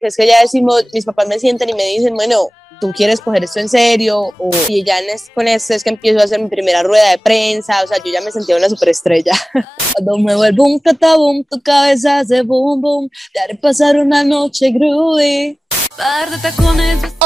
es que ya decimos, mis papás me sienten y me dicen, bueno, tú quieres coger esto en serio, y ya con esto es que empiezo a hacer mi primera rueda de prensa, o sea, yo ya me sentía una superestrella. Cuando me vuelvo un catabum, tu cabeza hace boom boom, te haré pasar una noche groovy.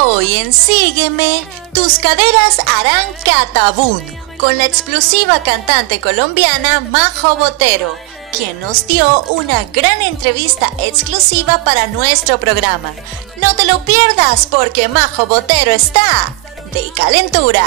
Hoy en Sígueme, tus caderas harán catabún con la explosiva cantante colombiana Majo Botero quien nos dio una gran entrevista exclusiva para nuestro programa. No te lo pierdas porque Majo Botero está de calentura.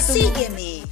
Sígueme.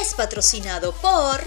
Es patrocinado por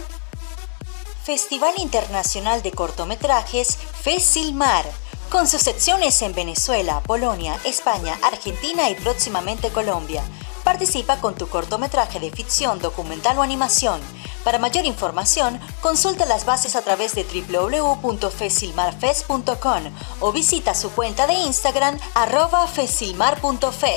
Festival Internacional de Cortometrajes FESILMAR con sus secciones en Venezuela, Polonia, España, Argentina y próximamente Colombia. Participa con tu cortometraje de ficción, documental o animación. Para mayor información, consulta las bases a través de www.fesilmarfest.com o visita su cuenta de Instagram arroba.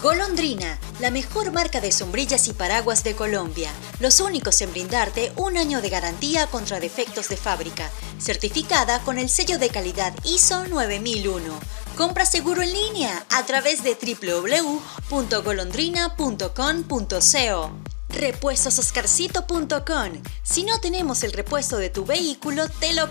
Golondrina, la mejor marca de sombrillas y paraguas de Colombia. Los únicos en brindarte un año de garantía contra defectos de fábrica. Certificada con el sello de calidad ISO 9001. Compra seguro en línea a través de www.golondrina.com.co. Repuestososcarcito.com. Si no tenemos el repuesto de tu vehículo, te lo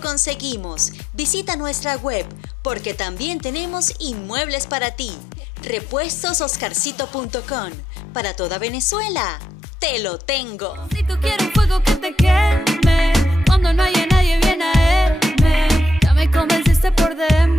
conseguimos. Visita nuestra web porque también tenemos inmuebles para ti. Repuestososcarcito.com. Para toda Venezuela, te lo tengo. Si tú que te queme, cuando no nadie viene a Ya me convenciste por DM.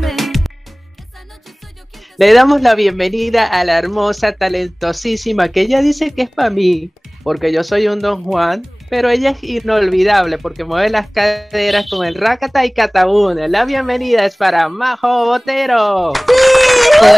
Le damos la bienvenida a la hermosa, talentosísima, que ella dice que es para mí, porque yo soy un Don Juan, pero ella es inolvidable porque mueve las caderas con el Rakata y Catabuna. La bienvenida es para Majo Botero. ¿Cómo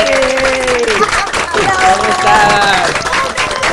estás?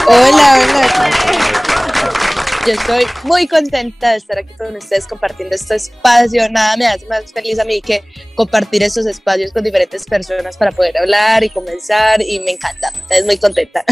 Hola, hola. Yo estoy muy contenta de estar aquí con ustedes compartiendo este espacio. Nada me hace más feliz a mí que compartir estos espacios con diferentes personas para poder hablar y comenzar y me encanta. Estoy muy contenta.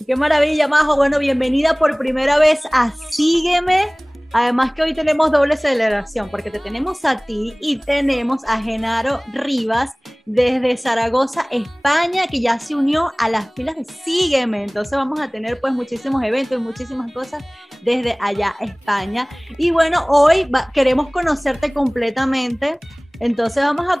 Qué maravilla, Majo. Bueno, bienvenida por primera vez a Sígueme Además que hoy tenemos doble celebración porque te tenemos a ti y tenemos a Genaro Rivas desde Zaragoza, España, que ya se unió a las filas de Sígueme. Entonces vamos a tener pues muchísimos eventos, muchísimas cosas desde allá, España. Y bueno, hoy queremos conocerte completamente. Entonces vamos a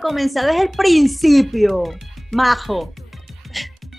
comenzar desde el principio. Majo.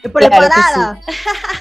¿Preparada?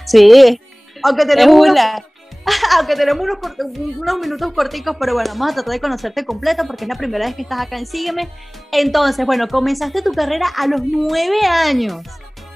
sí. sí. Aunque tenemos aunque tenemos unos, minutos corticos, pero bueno, vamos a tratar de conocerte completo porque es la primera vez que estás acá en Sígueme. Entonces, bueno, comenzaste tu carrera a los nueve años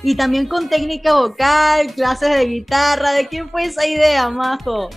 y también con técnica vocal, clases de guitarra. ¿De quién fue esa idea, Majo?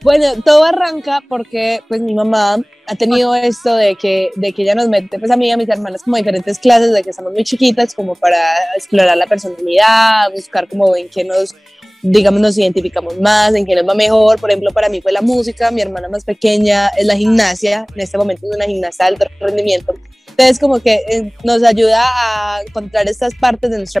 Bueno, todo arranca porque pues mi mamá ha tenido esto de que, de que ella nos mete pues a mí y a mis hermanas como diferentes clases de que estamos muy chiquitas como para explorar la personalidad, buscar como en qué nos digamos, nos identificamos más, en qué nos va mejor. Por ejemplo, para mí fue la música, mi hermana más pequeña es la gimnasia, en este momento es una gimnasia de alto rendimiento. Entonces, como que eh, nos ayuda a encontrar estas partes de nuestra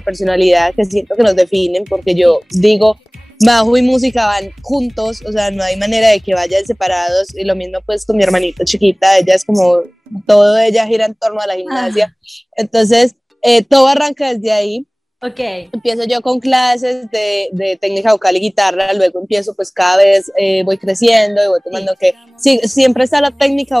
personalidad que siento que nos definen, porque yo digo, bajo y música van juntos, o sea, no hay manera de que vayan separados. Y lo mismo pues con mi hermanita chiquita, ella es como, todo ella gira en torno a la gimnasia. Entonces, eh, todo arranca desde ahí Ok. Empiezo yo con clases de, de, técnica vocal y guitarra, luego empiezo pues cada vez eh, voy creciendo y voy tomando que sí, siempre está la técnica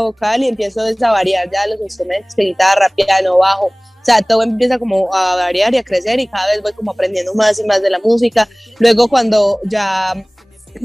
vocal y empiezo a variar ya los instrumentos, guitarra, piano, bajo, o sea, todo empieza como a variar y a crecer y cada vez voy como aprendiendo más y más de la música. Luego cuando ya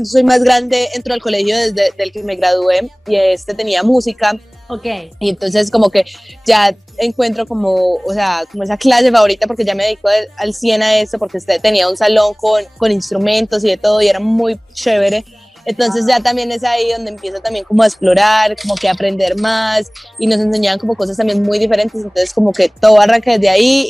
soy más grande, entro al colegio desde el que me gradué y este tenía música Ok. Y entonces como que ya encuentro como, o sea, como esa clase favorita porque ya me dedico al 100 a eso, porque usted tenía un salón con, con instrumentos y de todo y era muy chévere. Entonces ya también es ahí donde empiezo también como a explorar, como que a aprender más y nos enseñaban como cosas también muy diferentes. Entonces como que todo arranca desde ahí,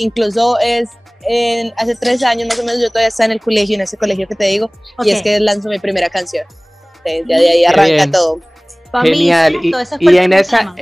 incluso es en, hace tres años más o menos yo todavía estaba en el colegio, en ese colegio que te digo, y es que lanzo mi primera canción. Entonces, ya de ahí arranca todo. Genial. y, en esa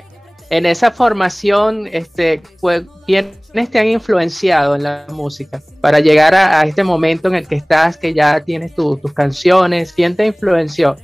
en esa formación, este, ¿quiénes te han influenciado en la música para llegar a, este momento en el que estás, que ya tienes tus canciones? ¿Quién te influenció?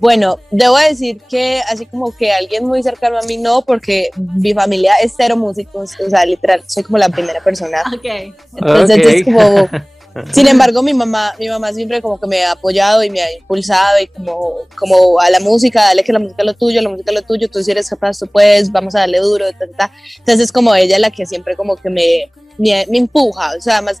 Bueno, debo decir que así como que alguien muy cercano a mí no, porque mi familia es cero músicos, o sea, literal, soy como la primera persona. Ok. Entonces es como, sin embargo, mi mamá, mi mamá siempre como que me ha apoyado y me ha impulsado y como, como a la música, dale que la música es lo tuyo, la música es lo tuyo, tú si eres capaz, tú puedes, vamos a darle duro, ta, ta. Entonces es como ella la que siempre como que me, me, me empuja, o sea, más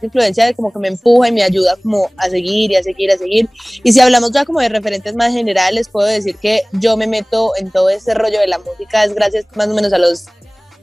que influencia, como que me empuja y me ayuda como a seguir y a seguir, a seguir. Y si hablamos ya como de referentes más generales, puedo decir que yo me meto en todo este rollo de la música, es gracias más o menos a los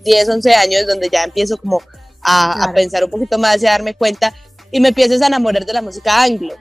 10, 11 años, donde ya empiezo como a, a Claro. pensar un poquito más y a darme cuenta y me empiezo a enamorar de la música anglo.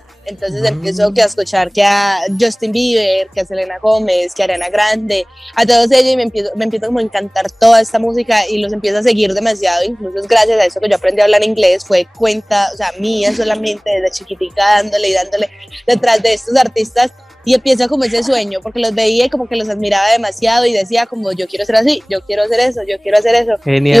Entonces empiezo que a escuchar que a Justin Bieber, que a Selena Gómez, que a Ariana Grande, a todos ellos y me empiezo, me empiezo como a encantar toda esta música y los empiezo a seguir demasiado, incluso gracias a eso que yo aprendí a hablar inglés, fue cuenta, o sea, mía solamente desde chiquitica dándole y dándole detrás de estos artistas y empieza como ese sueño, porque los veía y como que los admiraba demasiado y decía como yo quiero ser así, yo quiero hacer eso, yo quiero hacer eso. Genial. Y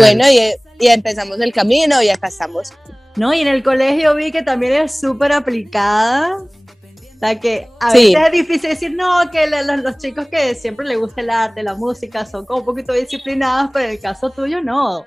bueno, y, y empezamos el camino y acá estamos. No, y en el colegio vi que también es súper aplicada. O sea, que a Sí. veces es difícil decir, no, que la- los, los chicos que siempre les gusta el arte, la música, son como un poquito disciplinados, pero en el caso tuyo, no.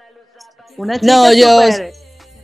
Una chica No, yo- súper-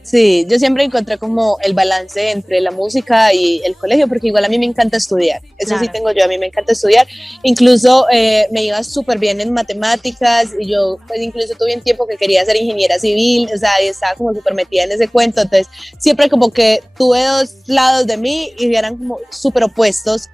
Sí, yo siempre encontré como el balance entre la música y el colegio, porque igual a mí me encanta estudiar. Eso sí Claro. tengo yo, a mí me encanta estudiar. Incluso eh, me iba súper bien en matemáticas y yo pues incluso tuve un tiempo que quería ser ingeniera civil, o sea, y estaba como súper metida en ese cuento. Entonces, siempre como que tuve dos lados de mí y eran como súper opuestos,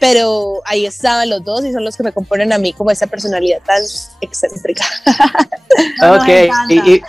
pero ahí estaban los dos y son los que me componen a mí como esa personalidad tan excéntrica. Ok, y, y-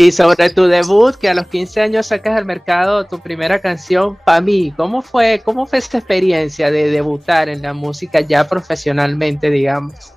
y sobre tu debut, que a los 15 años sacas al mercado tu primera canción, para mí, ¿cómo fue, ¿cómo fue esta experiencia de debutar en la música ya profesionalmente, digamos?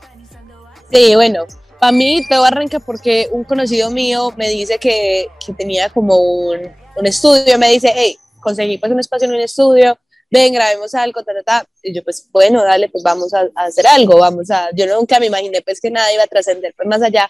Sí, bueno, para mí todo arranca porque un conocido mío me dice que, que tenía como un, un estudio, me dice, hey, conseguí pues un espacio en un estudio, ven, grabemos algo, ta, ta, ta. Y yo pues, bueno, dale, pues vamos a, a hacer algo, vamos a, yo nunca me imaginé pues que nada iba a trascender pues más allá.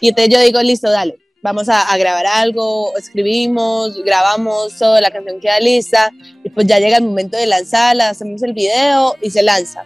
Y entonces yo digo, listo, dale, vamos a, a grabar algo, escribimos, grabamos toda la canción queda lista, y pues ya llega el momento de lanzarla, hacemos el video y se lanza.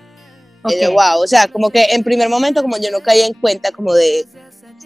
Y yo, wow, o sea, como que en primer momento como yo no caía en cuenta como de,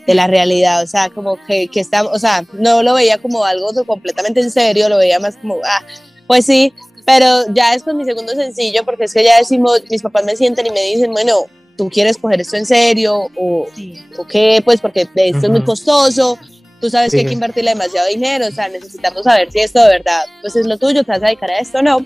de la realidad, o sea, como que, que está, o sea, no lo veía como algo completamente en serio, lo veía más como, ah, pues sí, pero ya después mi segundo sencillo, porque es que ya decimos, mis papás me sientan y me dicen, bueno, tú quieres coger esto en serio o, Sí. o qué, pues porque esto es muy costoso, tú sabes que hay Sí. que invertirle demasiado dinero, o sea, necesitamos saber si esto de verdad, pues es lo tuyo, te vas a dedicar a esto o no.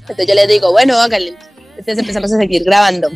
Entonces yo les digo, bueno, háganle. Entonces empezamos a seguir grabando.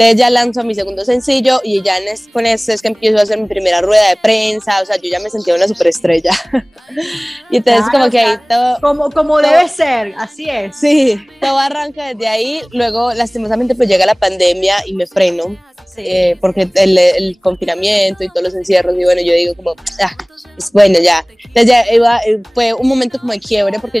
Entonces ya lanzo mi segundo sencillo y ya en es- con esto es que empiezo a hacer mi primera rueda de prensa, o sea, yo ya me sentía una superestrella. y entonces Claro, como que ahí todo, Como, como No. debe ser, así es. sí, todo arranca desde ahí, luego lastimosamente pues llega la pandemia y me freno, Sí. eh, porque el, el confinamiento y todos los encierros, y bueno, yo digo como, ah, pues bueno, ya. Ya iba, eh, fue un momento como de quiebre, porque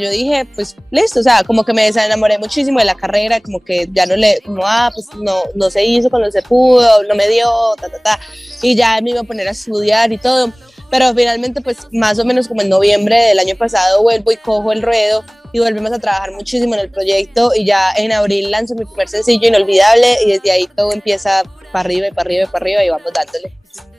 yo dije, pues listo, o sea, como que me desenamoré muchísimo de la carrera, como que ya no le, como, ah, pues no, no se hizo cuando se pudo, no me dio, ta, ta, ta, y ya me iba a poner a estudiar y todo. Pero finalmente, pues más o menos como en noviembre del año pasado, vuelvo y cojo el ruedo y volvemos a trabajar muchísimo en el proyecto y ya en abril lanzo mi primer sencillo inolvidable y desde ahí todo empieza para arriba y para arriba y para arriba y vamos dándole.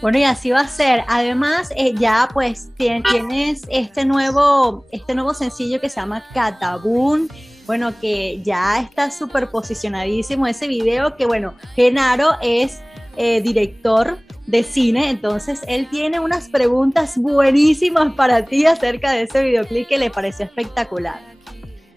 Bueno, y así va a ser. Además, eh, ya pues tien- tienes este nuevo, este nuevo sencillo que se llama Catabún. Bueno, que ya está súper posicionadísimo ese video, que bueno, Genaro es eh, director de cine, entonces él tiene unas preguntas buenísimas para ti acerca de ese videoclip que le pareció espectacular.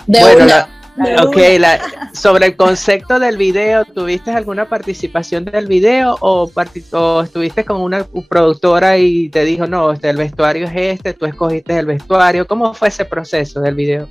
De Bueno, una. Ok, la- sobre el concepto del video, ¿tuviste alguna participación del video o, o estuviste con una productora y te dijo, no, este, el vestuario es este, tú escogiste el vestuario? ¿Cómo fue ese proceso del video?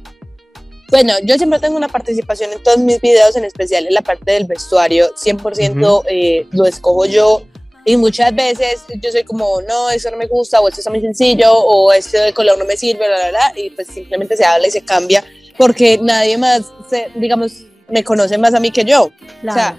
Bueno, yo siempre tengo una participación en todos mis videos, en especial en la parte del vestuario, 100% eh, lo escojo yo. Y muchas veces yo soy como, no, eso no me gusta, o esto está muy sencillo, o este de color no me sirve, bla, bla, bla, y pues simplemente se habla y se cambia, porque nadie más, se- digamos, me conocen más a mí que yo. O sea,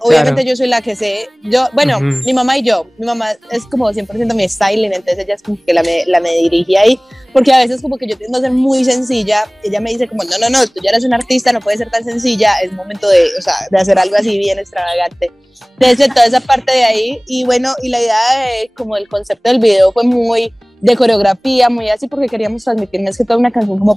obviamente yo soy la que sé, yo, bueno, mi mamá y yo, mi mamá es como 100% mi styling, entonces ella es como que la me, la me dirige ahí, porque a veces como que yo tiendo a ser muy sencilla, ella me dice como, no, no, no, tú ya eres un artista, no puedes ser tan sencilla, es momento de, o sea, de hacer algo así bien extravagante. Desde toda esa parte de ahí, y bueno, y la idea de como el concepto del video fue muy de coreografía, muy así, porque queríamos transmitir más que toda una canción como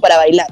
para bailar.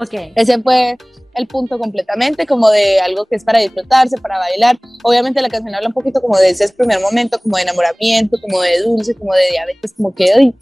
Ok. Ese fue el punto completamente, como de algo que es para disfrutarse, para bailar. Obviamente la canción habla un poquito como de ese primer momento, como de enamoramiento, como de dulce, como de diabetes, como que,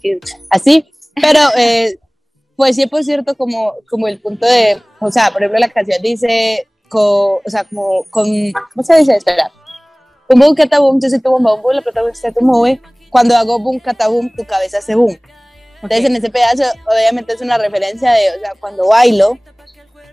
así. Pero eh, pues sí, por cierto, como, como el punto de, o sea, por ejemplo, la canción dice, o sea, como con, ¿cómo se dice? Espera. Un boom, yo soy tu bomba, boom, la protagonista tu mueve. Cuando hago boom, catabum, tu cabeza hace boom. Entonces, en ese pedazo, obviamente es una referencia de, o sea, cuando bailo,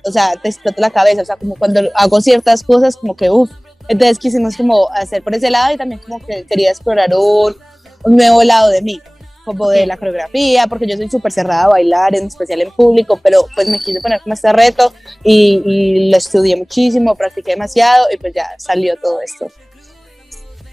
o sea, te explota la cabeza, o sea, como cuando hago ciertas cosas, como que, uff, entonces quisimos como hacer por ese lado y también como que quería explorar un, un nuevo lado de mí, como de la coreografía, porque yo soy súper cerrada a bailar, en especial en público, pero pues me quise poner como este reto y, y lo estudié muchísimo, practiqué demasiado y pues ya salió todo esto.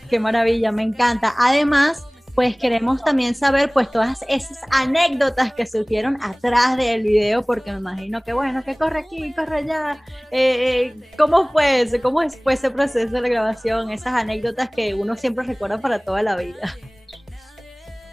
Qué maravilla, me encanta. Además, pues queremos también saber pues todas esas anécdotas que surgieron atrás del video, porque me imagino que bueno, que corre aquí, corre allá, eh, eh, ¿cómo fue ese? ¿Cómo fue ese proceso de la grabación? Esas anécdotas que uno siempre recuerda para toda la vida.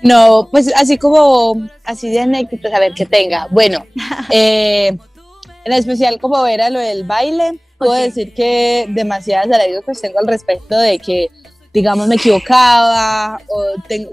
No, pues así como, así de anécdotas, a ver qué tenga. Bueno, eh, en especial como era lo del baile, puedo decir que demasiadas anécdotas tengo al respecto de que digamos, me equivocaba, o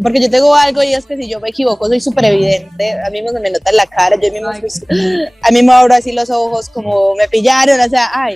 porque yo tengo algo y es que si yo me equivoco soy súper evidente, a mí mismo me nota en la cara, yo mismo, a mí me abro así los ojos como me pillaron, o sea, ay.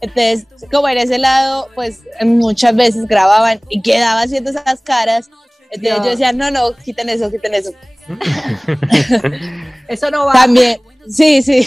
Entonces, como en ese lado, pues muchas veces grababan y quedaba haciendo esas caras. Entonces yo decía, no, no, quiten eso, quiten eso. eso no va. También, sí, sí,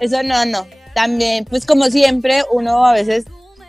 eso no, no. También, pues como siempre, uno a veces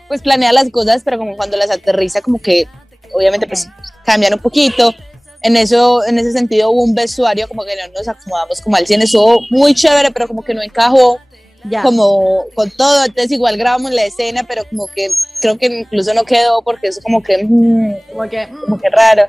pues planea las cosas, pero como cuando las aterriza, como que obviamente pues cambian un poquito. En eso, en ese sentido hubo un vestuario como que no nos acomodamos como al 100, eso muy chévere, pero como que no encajó ya. como con todo, entonces igual grabamos la escena, pero como que creo que incluso no quedó porque eso como que, mm, como que, como que raro.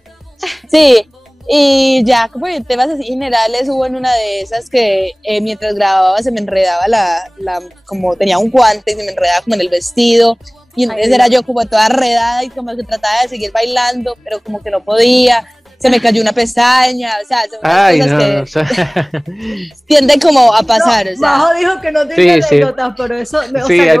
Sí, y ya como en temas así generales hubo en una de esas que eh, mientras grababa se me enredaba la, la, como tenía un guante y se me enredaba como en el vestido. Y entonces era yo como toda enredada y como que trataba de seguir bailando pero como que no podía se me cayó una pestaña, o sea, son Ay, cosas que tienden como a pasar. o sea. dijo que no tiene anécdotas, pero eso o sí, es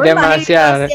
demasiado.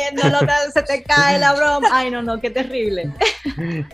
se te cae la broma. Ay, no, no, qué terrible.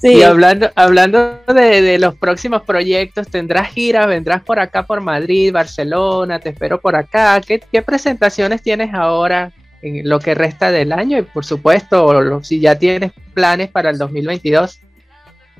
Sí. Y hablando, hablando de, de, los próximos proyectos, ¿tendrás giras? ¿Vendrás por acá, por Madrid, Barcelona? ¿Te espero por acá? ¿Qué, qué presentaciones tienes ahora en lo que resta del año? Y por supuesto, si ya tienes planes para el 2022.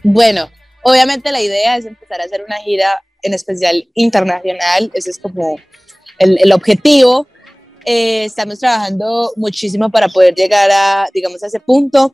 Bueno, obviamente la idea es empezar a hacer una gira en especial internacional, ese es como el, el objetivo. Eh, estamos trabajando muchísimo para poder llegar a, digamos, a ese punto.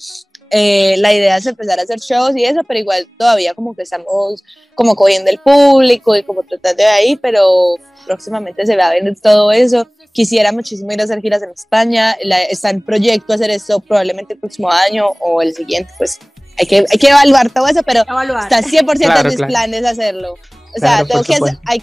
Eh, la idea es empezar a hacer shows y eso, pero igual todavía como que estamos como cogiendo el público y como tratando de ahí, pero próximamente se va a ver todo eso. Quisiera muchísimo ir a hacer giras en España, está en proyecto hacer esto probablemente el próximo año o el siguiente, pues hay que, hay que evaluar todo eso, pero está 100% en mis planes hacerlo. O sea, tengo que hacer, hay,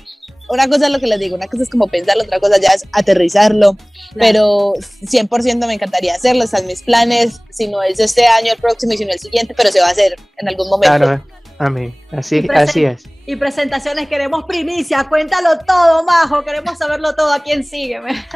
una cosa es lo que les digo, una cosa es como pensarlo, otra cosa ya es aterrizarlo, pero 100% me encantaría hacerlo, están mis planes, si no es este año, el próximo y si no el siguiente, pero se va a hacer en algún momento. Claro, a mí, así, así es. Y presentaciones, queremos primicia, cuéntalo todo, Majo, queremos saberlo todo, ¿a quién sígueme?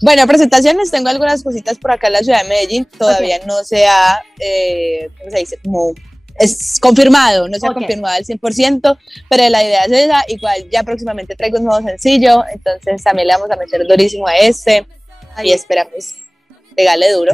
Bueno, presentaciones, tengo algunas cositas por acá en la ciudad de Medellín, todavía no se ha, eh, ¿cómo se dice? Como es confirmado, no se ha confirmado al 100%, pero la idea es esa, igual ya próximamente traigo un nuevo sencillo, entonces también le vamos a meter durísimo a este y esperamos pegarle duro.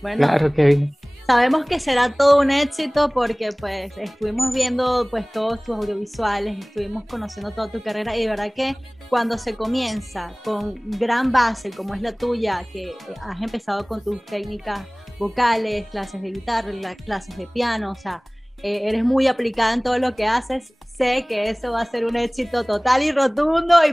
Bueno, claro que bien. Sabemos que será todo un éxito porque pues estuvimos viendo pues todos tus audiovisuales, estuvimos conociendo toda tu carrera y de verdad que cuando se comienza con gran base como es la tuya, que has empezado con tus técnicas vocales, clases de guitarra, clases de piano, o sea, eh, eres muy aplicada en todo lo que haces. Sé que eso va a ser un éxito total y rotundo y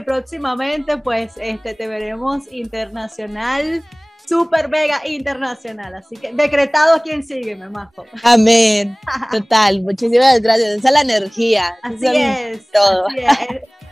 próximamente pues este, te veremos internacional super mega internacional. Así que decretado quien sigue, me majo. Amén. Total. Muchísimas gracias. Esa es la energía. Así es. Todo.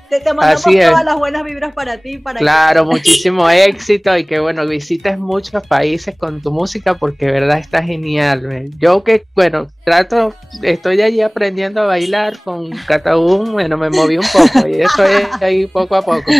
Te, mandamos todas las buenas vibras para ti. Para claro, muchísimo éxito y que bueno, visites muchos países con tu música porque verdad está genial. Yo que bueno, trato, estoy allí aprendiendo a bailar con Cataún, bueno, me moví un poco y eso es ahí poco a poco.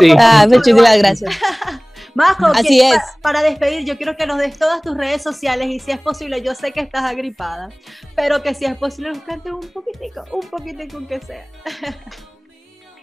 Sí. Ah, muchísimas gracias. Majo, Así es. Para, despedir, yo quiero que nos des todas tus redes sociales y si es posible, yo sé que estás agripada, pero que si es posible nos cantes un poquitico, un poquitico que sea.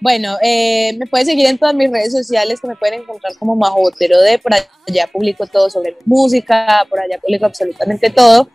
Bueno, eh, me puedes seguir en todas mis redes sociales que me pueden encontrar como Majotero de, por allá publico todo sobre música, por allá publico absolutamente todo.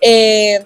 Eh,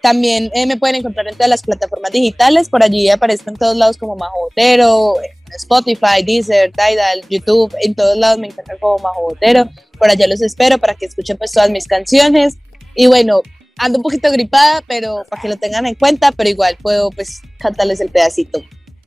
también eh, me pueden encontrar en todas las plataformas digitales, por allí aparezco en todos lados como Majotero, Spotify, Deezer, Tidal, YouTube, en todos lados me encuentran como Majotero, por allá los espero para que escuchen pues todas mis canciones y bueno, ando un poquito gripada, pero para que lo tengan en cuenta, pero igual puedo pues cantarles el pedacito.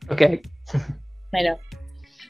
Ok. Bueno.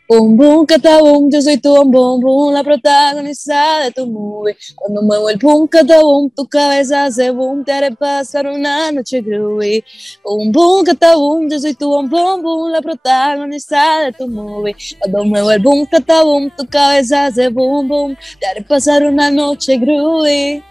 Boom, boom, catabum, yo soy tu boom, boom, la protagonista de tu movie. Cuando muevo el boom, catabum, tu cabeza hace boom, te haré pasar una noche groovy. Boom, boom, catabum, yo soy tu boom, boom, la protagonista de tu movie. Cuando muevo el boom, catabum, tu cabeza hace boom, boom, te haré pasar una noche groovy.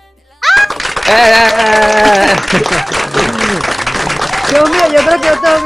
¡Ah! Dios mío, yo creo que yo tengo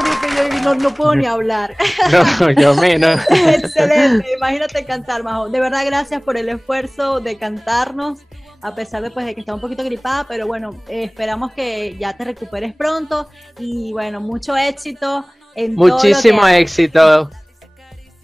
no, puedo ni hablar. No, yo menos. Excelente, imagínate cantar, Majo. De verdad, gracias por el esfuerzo de cantarnos, a pesar de, pues, de que está un poquito gripada, pero bueno, eh, esperamos que ya te recuperes pronto y bueno, mucho éxito. En Muchísimo éxito.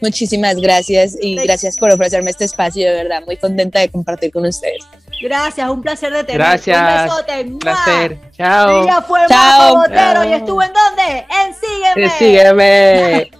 Muchísimas gracias y gracias por ofrecerme este espacio, de verdad, muy contenta de compartir con ustedes. Gracias, un placer de tenerte. Gracias. Un placer. Chao. Ella fue Chao. Botero y estuvo en dónde? En Sígueme. En Sígueme.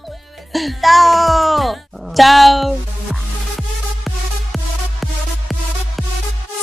Chao. Chao.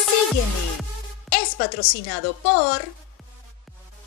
Sígueme. Es patrocinado por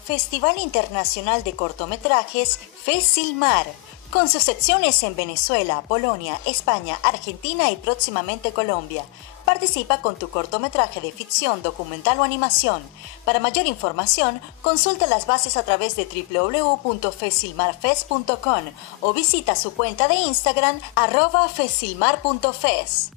Festival Internacional de Cortometrajes FESILMAR con sus secciones en Venezuela, Polonia, España, Argentina y próximamente Colombia. Participa con tu cortometraje de ficción, documental o animación. Para mayor información, consulta las bases a través de www.fesilmarfest.com o visita su cuenta de Instagram arroba fesilmar.fest.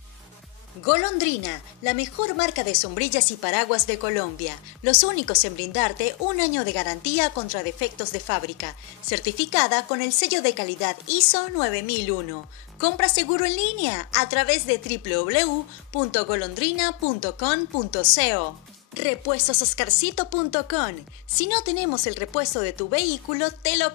Golondrina, la mejor marca de sombrillas y paraguas de Colombia, los únicos en brindarte un año de garantía contra defectos de fábrica, certificada con el sello de calidad ISO 9001. Compra seguro en línea a través de www.golondrina.com.co. Repuestososcarcito.com. Si no tenemos el repuesto de tu vehículo, te lo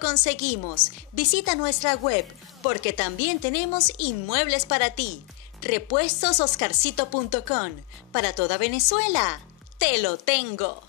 conseguimos. Visita nuestra web, porque también tenemos inmuebles para ti repuestososcarcito.com. Para toda Venezuela, te lo tengo.